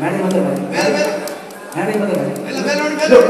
மேடை வந்து மேல மேல மேடை வந்து மேல மேல மேல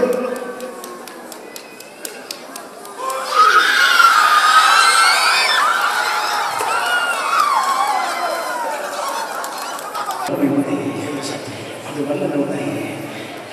அது வரல நம்ம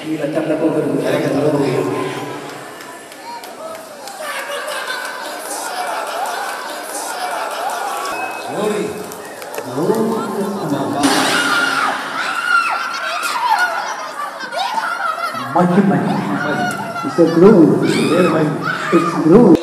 கீழே தள்ள Monument. It's a grove. It's grove.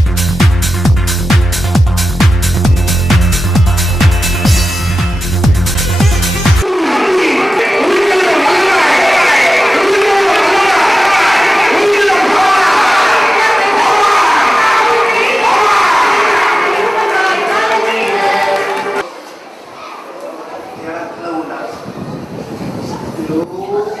Show!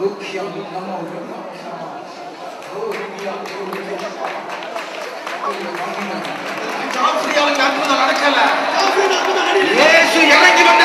Rukyam Namo Namo நடக்கல இறங்கி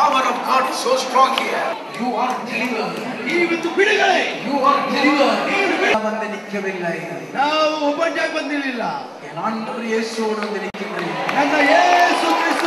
power of God is so strong ಇವತ್ತು ಬಿಡುಗಡೆ You are delivered. ಬಂದು ನಿಕ್ಕವಿಲ್ಲ ನಾವು ಒಬ್ಬಂಟಾಗಿ ಬಂದಿರಲಿಲ್ಲ ನಾನೊಂದು ಯೇಸು ಯೇಸು ಕ್ರಿಸ್ತು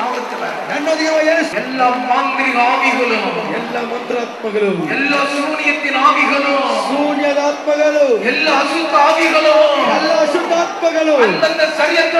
ನಾವುತ್ತಲ್ಲ ನನ್ನೊಂದಿರುವ ಯೇಸು ಎಲ್ಲ ಮಾಂತ್ರಿಕ ಆವಿಗಳು ಎಲ್ಲ ಮಂತ್ರಾತ್ಮಗಳು ಎಲ್ಲ ಶೂನ್ಯತ್ತಿನ ಆವಿಗಳು ಶೂನ್ಯದ ಆತ್ಮಗಳು ಎಲ್ಲ ಅಶುದ್ಧ ಆವಿಗಳು ಎಲ್ಲ ಅಶುದ್ಧ ಆತ್ಮಗಳು ಸರಿಯಂತ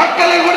மக்களை